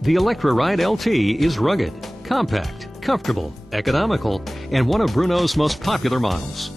The Electra Ride LT is rugged, compact, comfortable, economical, and one of Bruno's most popular models.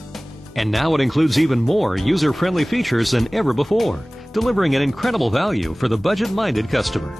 And now it includes even more user-friendly features than ever before, delivering an incredible value for the budget-minded customer.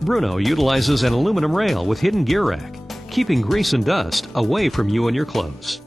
Bruno utilizes an aluminum rail with hidden gear rack, keeping grease and dust away from you and your clothes.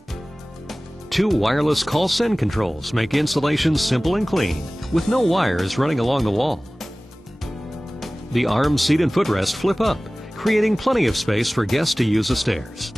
Two wireless call send controls make installation simple and clean, with no wires running along the wall. The arm seat and footrest flip up, creating plenty of space for guests to use the stairs.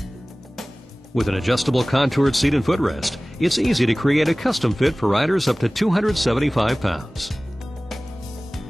With an adjustable contoured seat and footrest, it's easy to create a custom fit for riders up to 275 pounds.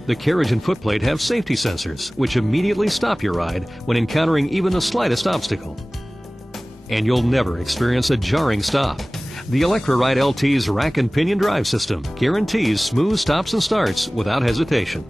The carriage and footplate have safety sensors, which immediately stop your ride when encountering even the slightest obstacle. And you'll never experience a jarring stop. The Electra Ride LT's rack and pinion drive system guarantees smooth stops and starts without hesitation.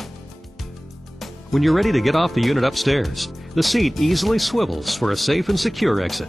When you're ready to get off the unit upstairs, the seat easily swivels for a safe and secure exit.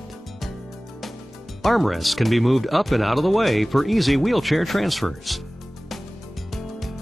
Armrests can be moved up and out of the way for easy wheelchair transfers.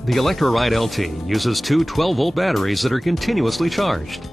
The Electra Ride LT uses two 12-volt batteries that are continuously charged.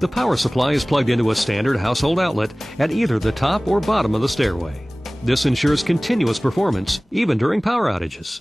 The power supply is plugged into a standard household outlet at either the top or bottom of the stairway. This ensures continuous performance even during power outages.